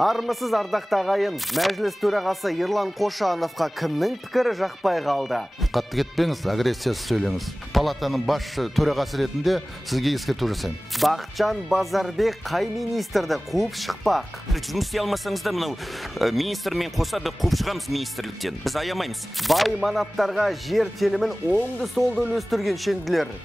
Армысыз ардақты ағайын, мәжіліс төрағасы Ерлан Қошановқа кімнің пікірі жақпай қалды? қатты кетпеңіз агрессиясыз сөйлеңіз палатаның басшы төрағасы ретінде сізге ескерту жасаймын Бақытжан Базарбек қай министрді қуып шықпақ? жұмыс істей алмасаңыздар мынау ә, министрмен қоса біз қуып шығамыз министрліктен біз аямаймыз Бай манаптарға жер телімін оңды солды үлестірген шенділер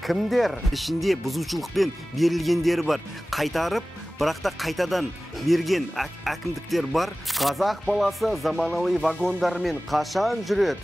кімдер? ішінде бұзушылықпен берілгендері бар қайтарып бірақ та қайтадан берген әк- әкімдіктер бар Қазақ баласы заманауи вагондармен қашан жүреді?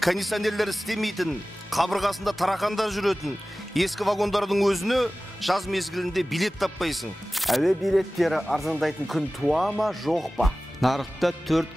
кондиционерлер істемейтін қабырғасында тарақандар жүретін ескі вагондардың өзіне жаз мезгілінде билет таппайсың Әуе билеттері арзандайтын күн туа ма жоқ па? нарықта төрт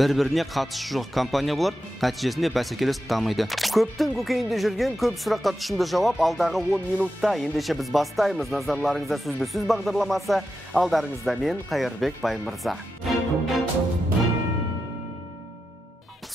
же- бір-біріне қатысы жоқ компания болар нәтижесінде бәсекелес дамиды Көптің көкейінде жүрген көп сұраққа тұшымды жауап алдағы 10 минутта. Ендеше біз бастаймыз. Назарларыңызда сөзбе сөз бағдарламасы. Алдарыңызда мен Қайырбек Баймырза.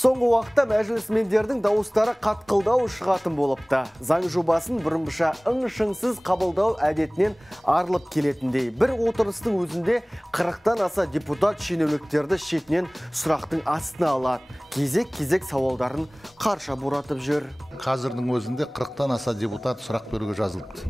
Соңғы уақытта мәжілісмендердің дауыстары қатқылдау шығатын болыпты. Заң жобасын бұрынғыша ың-шыңсыз қабылдау әдетінен арылып келетіндей. Бір отырыстың өзінде 40-тан аса депутат шенеуніктерді шетінен сұрақтың астына алады. Кезек-кезек сауалдарын қарша бұратып жүр. қазірдің өзінде 40-тан аса депутат сұрақ беруге жазылыпты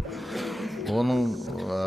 оның ә,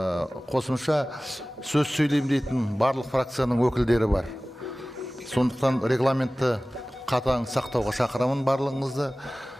қосымша сөз сөйлеймін дейтін барлық фракцияның өкілдері бар сондықтан регламентті қатаң сақтауға шақырамын барлығыңызды.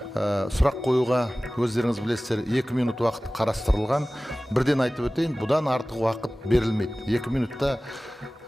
Ә, сұрақ қоюға өздеріңіз білесіздер екі минут уақыт қарастырылған. Бірден айтып өтейін бұдан артық уақыт берілмейді. Екі минутта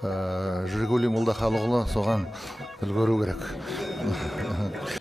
ә, жигули молдахалыұлы соған үлгеру керек.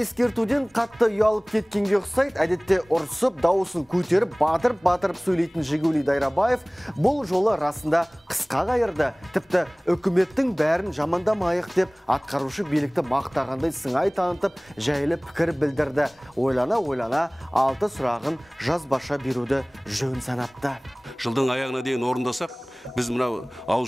Ескертуден қатты ұялып кеткенге ұқсайды. Әдетте ұрсып, дауысын көтеріп, батырып-батырып сөйлейтін Жигули Дайрабаев бұл жолы расында қысқа қайырды. Тіпті үкіметтің бәрін жамандамайық деп атқарушы билікті мақтағандай сыңай танытып, жайлы пікір білдірді. Ойлана-ойлана алты сұрағын жазбаша беруді жөн санапты. жылдың аяғына дейін орындасақ біз мынау ауыл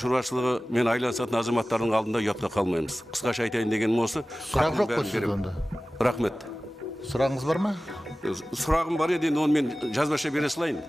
шаруашылығы мен айланысатын азаматтардың алдында ұятқа қалмаймыз. Қысқаша айтайын дегенім осы. Сұрақ жоқ қой сізде онда. Рахмет. Сұрағыңыз бар ма? Сұрағым бар еді енді оны мен жазбаша бере салайын.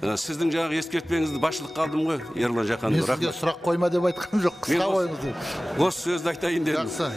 Ә, сіздің жаңағы ескертпеңізді басшылыққа алдым ғой ерлан мен жақанов сізге рахмет. сұрақ қойма деп айтқаным жоқ қысқа Мен қойыңыз деп осы сөзді айтайын дедім. Жақсы.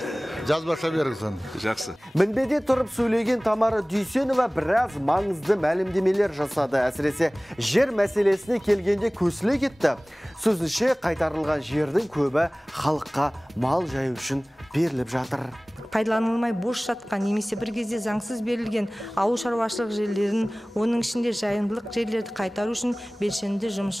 Жазбаша беріңіз оны жақсы Мінбеде тұрып сөйлеген Тамара Дүйсенова біраз маңызды мәлімдемелер жасады. Әсіресе жер мәселесіне келгенде көсіле кетті. Сөзінше қайтарылған жердің көбі халыққа мал жаю үшін беріліп жатыр. Пайдаланылмай бос жатқан немесе бір кезде заңсыз берілген ауыл шаруашылық жерлерін оның ішінде жайымдылық жерлерді қайтару үшін белсенді жұмыс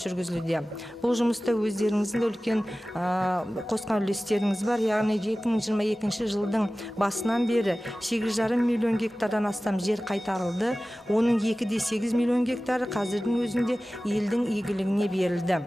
жүргізілуде. Бұл жұмыста өздеріңіздің де үлкен а, қосқан үлестеріңіз бар. Яғни 2022 жылдың басынан бері 8,5 миллион гектардан астам жер қайтарылды. Оның 2,8 8 миллион гектары қазірдің өзінде елдің игілігіне берілді.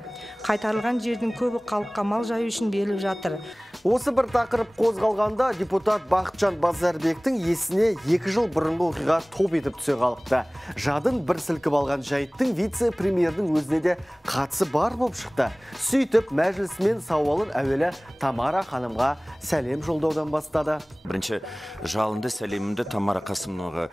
Қайтарылған жердің көбі халыққа мал жаю үшін беріліп жатыр. Осы бір тақырып қозғалғанда депутат Бақытжан Базарбектің есіне екі жыл бұрынғы оқиға топ етіп түсе қалыпты. Жадын бір сілкіп алған жайттың вице-премьердің өзіне де қатысы бар болып шықты. Сөйтіп мәжілісмен сауалын әуелі Тамара ханымға сәлем жолдаудан бастады. бірінші жалынды сәлемімді тамара қасымовнаға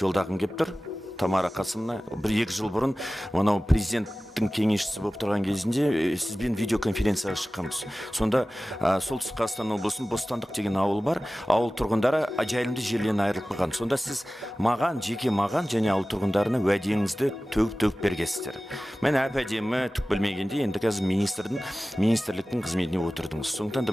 жолдағым келіп тұр тамара қасымовна бір екі жыл бұрын мынау президенттің кеңесшісі болып тұрған кезінде сізбен видеоконференцияға шыққанбыз. Сонда ә, солтүстік қазақстан облысының бостандық деген ауыл бар. Ауыл тұрғындары жайылымды жерлерінен айырылып қалған. Сонда сіз маған жеке маған және ауыл тұрғындарына уәдеңізді төгіп төгіп бергенсіздер. Мен әп әдемі түк білмегенде енді қазір министрдің министрліктің қызметіне отырдыңыз. Сондықтан да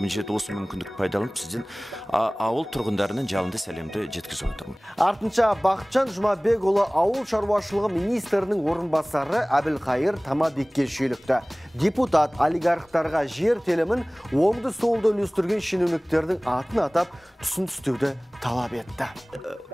мына жерде осы мүмкіндікті пайдаланып сізден ауыл тұрғындарынан жалынды сәлемді жеткізіп отырмын. Артынша Бақытжан Жұмабекұлы ауыл шаруашылығы министрінің орынбасары Әбілқайыр Тамабекке шүйлікті. Депутат олигархтарға жер телімін оңды солды үлестірген шенеуніктердің атын атап түсін түстеуді талап етті.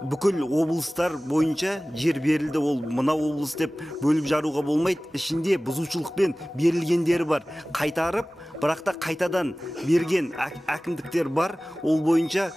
бүкіл облыстар бойынша жер берілді ол мына облыс деп бөліп жаруға болмайды ішінде бұзушылықпен берілгендері бар қайтарып бірақ та қайтадан берген әк- әкімдіктер бар. Ол бойынша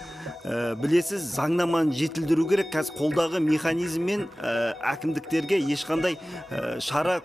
ә, білесіз заңнаманы жетілдіру керек. Қазір қолдағы механизммен ә, әкімдіктерге ешқандай ә, шара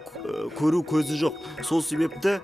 көру көзі жоқ. Сол себепті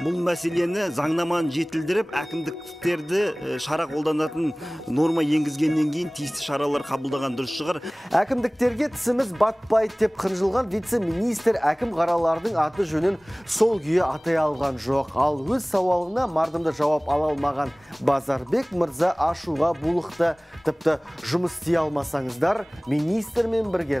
бұл мәселені заңнаманы жетілдіріп әкімдіктерді шара қолданатын норма енгізгеннен кейін тиісті шаралар қабылдаған дұрыс шығар. Әкімдіктерге тісіміз батпайды деп қынжылған вице-министр әкім қаралардың аты жөнін сол күйі атай алған жоқ. Ал өз сауалына мардымды жауап ала алмаған базарбек мырза ашуға булықты. Тіпті жұмыс істей алмасаңыздар министрмен бірге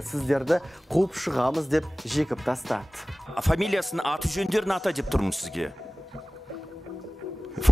сіздерді қуып шығамыз деп жекіп тастады. Фамилиясын аты жөндерін ата деп тұрмын сізге.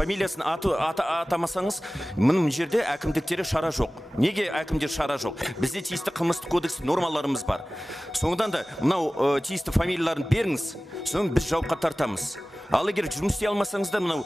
Фамилиясын аты, ата, атамасаңыз мына жерде әкімдіктерде шара жоқ. Неге әкімдер шара жоқ? Бізде тиісті қылмыстық кодекс нормаларымыз бар. Соңынан да мынау ә, тиісті фамилияларын беріңіз соны біз жауапқа тартамыз. Ал егер жұмыс істей алмасаңыздар мынау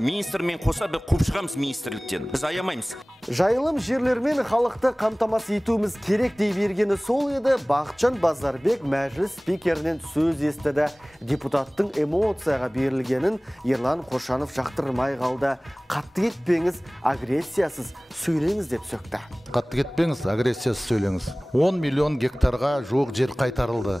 министрмен қоса біз қуып шығамыз министрліктен. Біз аямаймыз. Жайылым жерлермен халықты қамтамасыз етуіміз керек дей бергені сол еді бақытжан базарбек мәжіліс спикерінен сөз естіді. Депутаттың эмоцияға берілгенін ерлан қошанов жақтырмай қалды. Қатты кетпеңіз агрессиясыз сөйлеңіз деп сөкті. Қатты кетпеңіз агрессиясыз сөйлеңіз 10 миллион гектарға жуық жер қайтарылды.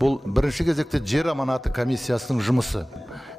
Бұл бірінші кезекте жер аманаты комиссиясының жұмысы.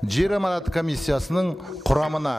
Жер аманаты комиссиясының құрамына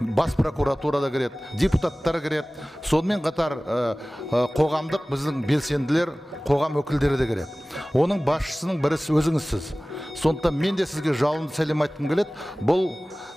бас прокуратура да кіреді депутаттар кіреді. Сонымен қатар ә, ә, қоғамдық біздің белсенділер қоғам өкілдері де кіреді. Оның басшысының бірі өзіңізсіз сондықтан мен де сізге жалынды сәлем айтқым келеді. Бұл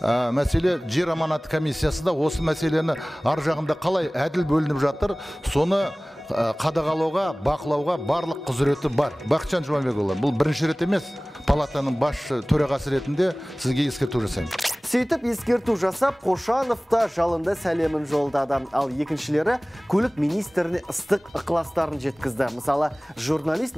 ә, мәселе жер аманаты комиссиясы да осы мәселені ар жағында қалай әділ бөлініп жатыр соны қадағалауға бақылауға барлық құзыреті бар. Бақытжан жұмабекұлы бұл бірінші рет емес. Палатаның басшы төрағасы ретінде сізге ескерту жасаймын. Сөйтіп ескерту жасап қошанов та жалынды сәлемін жолдады. Ал екіншілері көлік министріне ыстық ықыластарын жеткізді. Мысалы журналист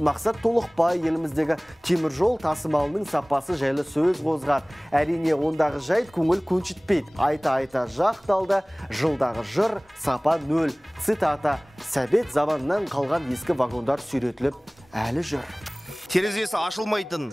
мақсат толықбай еліміздегі теміржол тасымалының сапасы жайлы сөз қозғады. Әрине ондағы жайт көңіл көншітпейді. Айта айта жақталды жылдағы жыр сапа нөл. Цитата сәбет заманынан қалған ескі вагондар сүйретіліп әлі жүр терезесі ашылмайтын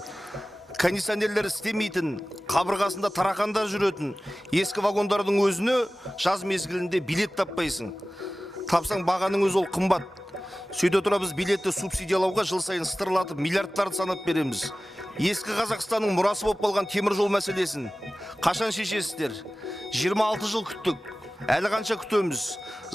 кондиционерлер істемейтін қабырғасында тарақандар жүретін ескі вагондардың өзіне жаз мезгілінде билет таппайсың. Тапсаң бағаның өзі ол қымбат. Сөйте тұра біз билетті субсидиялауға жыл сайын сытырлатып миллиардтарды санап береміз. Ескі қазақстанның мұрасы болып қалған темір жол мәселесін қашан шешесіздер? 26 жыл күттік. Әлі қанша күтеміз?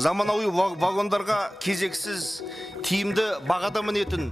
Заманауи вагондарға кезексіз тиімді бағада мінетін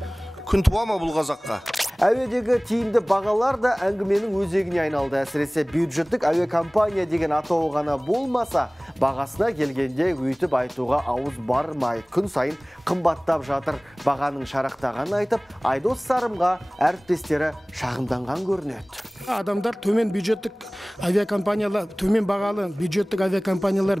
күн туа ма бұл қазаққа? Әуедегі тиімді бағалар да әңгіменің өзегіне айналды. Әсіресе бюджеттік әуе компания деген атауы ғана болмаса бағасына келгенде өйтіп айтуға ауыз бармай күн сайын қымбаттап жатыр. Бағаның шарақтағанын айтып айдос сарымға әріптестері шағымданған көрінеді. Адамдар төмен бюджеттік авиакомпаниялар төмен бағалы бюджеттік авиакомпаниялар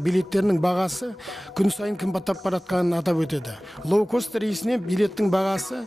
билеттерінің бағасы күн сайын қымбаттап бара жатқанын атап өтеді. Лоукост рейсіне билеттің бағасы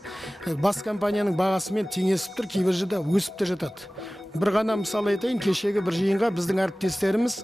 бас компанияның бағасымен теңесіп тұр кейбір жерде өсіп те жатады. Бір ғана мысал айтайын кешегі бір жиынға біздің әріптестеріміз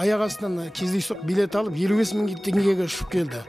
аяқ астынан кездейсоқ билет алып елу бес мың теңгеге ұшып келді.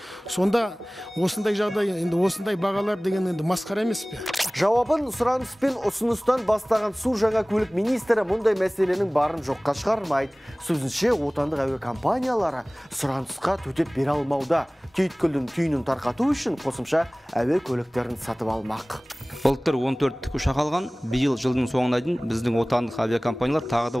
Сонда осындай жағдай енді осындай бағалар деген енді масқара емес пе? Жауабын сұраныс пен ұсыныстан бастаған су жаңа көлік министрі мұндай мәселенің барын жоққа шығармайды. Сөзінше отандық әуе компаниялары сұранысқа төтеп бере алмауда. Түйткілдің түйінін тарқату үшін қосымша әуе көліктерін сатып алмақ. Былтыр 14 тікұшақ алған биыл жылдың соңына біздің отандық авиакомпаниялар тағы да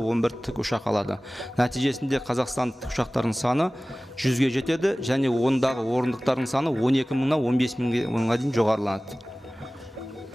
11 тікұшақ алады. Нәтижесінде қазақстан тікұшақтарының саны жүзге жетеді және ондағы орындықтардың саны 12 мыңнан 15 мыңға дейін жоғарыланады.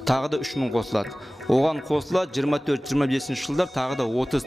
Тағы да 3 мың қосылады. Оған қосыла 24-25 жылдар тағы да 30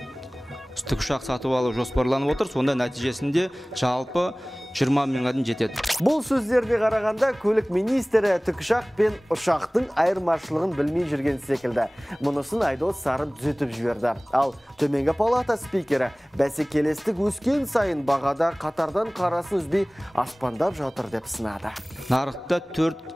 тікұшақ сатып алу жоспарланып отыр. Сонда нәтижесінде жалпы 20 мыңға дейін жетеді. Бұл сөздерге қарағанда көлік министрі тікұшақ пен ұшақтың айырмашылығын білмей жүрген секілді. Мұнысын айдос сарым түзетіп жіберді. Ал төменгі палата спикері бәсекелестік өскен сайын бағада қатардан қарасын үзбей аспандап жатыр деп сынады. Нарықта төрт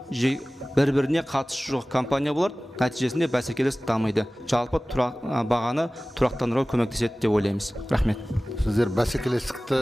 бір біріне қатысы жоқ компания болар. Нәтижесінде бәсекелестік дамиды. Жалпы тұрақ, бағаны тұрақтандыруға көмектеседі деп ойлаймыз. Рахмет. Сіздер бәсекелестікті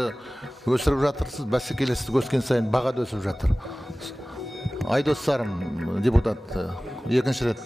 өсіріп жатырсыз бәсекелестік өскен сайын баға да өсіп жатыр. Айдос сарым депутат екінші рет.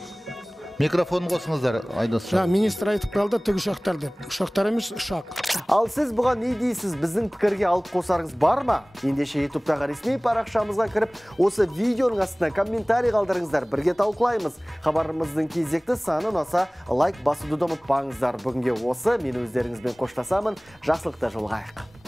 Микрофон қосыңыздар айдос жаңа министр айтып қалды тікұшақтар деп ұшақтар емес ұшақ Ал сіз бұған не дейсіз? Біздің пікірге алып қосарыңыз бар ма? Ендеше ютубтағы ресми парақшамызға кіріп, осы видеоның астына комментарий қалдырыңыздар. Бірге талқылаймыз. Хабарымыздың кезекті саны ұнаса лайк басуды да ұмытпаңыздар. Бүгінге осы мен өздеріңізбен қоштасамын. Жақсылықта жолығайық.